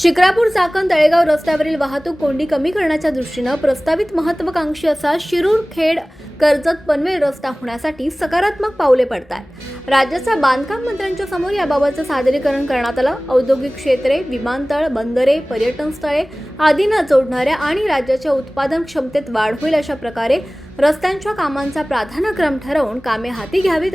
शिक्रापूर चाकण तळेगाव रस्त्यावरील वाहतूक कोंडी कमी करण्याच्या दृष्टीनं प्रस्तावित महत्वाकांक्षी असा शिरूर खेड कर्जत पनवेल रस्ता होण्यासाठी सकारात्मक पावले पडतात राज्याच्या बांधकाम मंत्र्यांच्या समोर याबाबतचं सादरीकरण करण्यात आलं. औद्योगिक क्षेत्रे विमानतळ बंदरे पर्यटन स्थळे आदींना जोडणाऱ्या आणि राज्याच्या उत्पादन क्षमतेत वाढ होईल अशा प्रकारे रस्त्यांच्या कामांचा प्राधान्यक्रम ठरवून कामे हाती घ्यावीत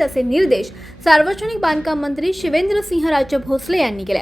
असे निर्देश सार्वजनिक बांधकाम मंत्री शिवेंद्रसिंहराजे भोसले यांनी केले.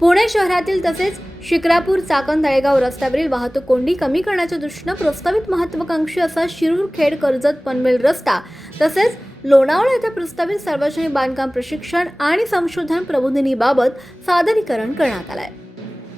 पुणे शहरातील तसेच शिक्रापूर चाकण तळेगाव रस्त्यावरील वाहतूक कोंडी कमी करण्याच्या दृष्टीनं प्रस्तावित महत्वाकांक्षी असा शिरूर खेड कर्जत पनवेल रस्ता तसेच लोणावळा येथे प्रस्तावित सार्वजनिक बांधकाम प्रशिक्षण आणि संशोधन प्रबोधिनीबाबत सादरीकरण करण्यात आलं आहे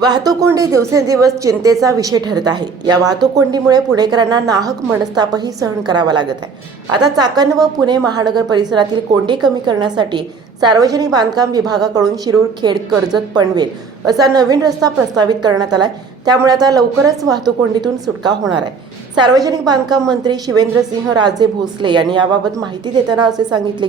वाहतूक कोंडी दिवसेंदिवस चिंतेचा विषय ठरत आहे. या वाहतूक कोंडीमुळे पुणेकरांना नाहक मनस्तापही सहन करावा लागत आहे. आता चाकण व पुणे महानगर परिसरातील कोंडी कमी करण्यासाठी सार्वजनिक बांधकाम विभागाकडून शिरूर खेड कर्जत पनवेल असा नवीन रस्ता प्रस्तावित करण्यात आलाय. त्यामुळे आता लवकरच वाहतूक कोंडीतून सुटका होणार आहे. सार्वजनिक बांधकाम मंत्री शिवेंद्रसिंह राजे भोसले यांनी याबाबत माहिती देताना असे सांगितले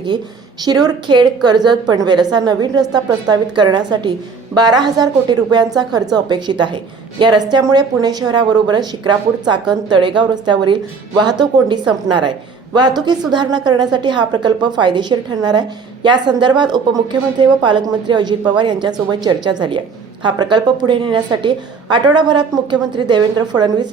की शिरूर खेड कर्जत पनवेल असा नवीन रस्ता प्रस्तावित करण्यासाठी बारा हजार कोटी रुपयांचा खर्च अपेक्षित आहे. या रस्त्यामुळे पुणे शहराबरोबरच शिक्रापूर चाकण तळेगाव रस्त्यावरील वाहतूक कोंडी संपणार आहे. वाहतुकीत सुधारणा करण्यासाठी हा प्रकल्प फायदेशीर ठरणार आहे. या संदर्भात उपमुख्यमंत्री व पालकमंत्री अजित पवार यांच्यासोबत चर्चा झाली आहे. हा प्रकल्प पुढे नेण्यासाठी आठवडाभरात मुख्यमंत्री देवेंद्र फडणवीस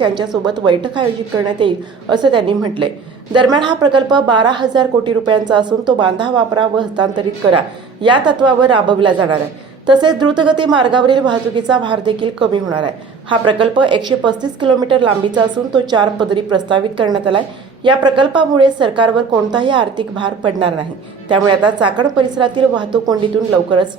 यांच्यासोबत बैठक आयोजित करण्यात येईल असं त्यांनी म्हटलंय. दरम्यान हा प्रकल्प बारा हजार कोटी रुपयांचा असून तो बांधा वापरा व हस्तांतरित करा या तत्वावर राबविला जाणार आहे. तसेच द्रुतगती मार्गावरील वाहतुकीचा भार देखील कमी होणार आहे. हा प्रकल्प एकशे पस्तीस किलोमीटर लांबीचा असून तो चार पदरी प्रस्तावित करण्यात आलाय. या प्रकल्पामुळे सरकारवर कोणताही आर्थिक भार पडणार नाही. त्यामुळे आता चाकण परिसरातील वाहतूक कोंडीतून लवकरच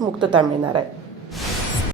मुक्तता मिळणार आहे.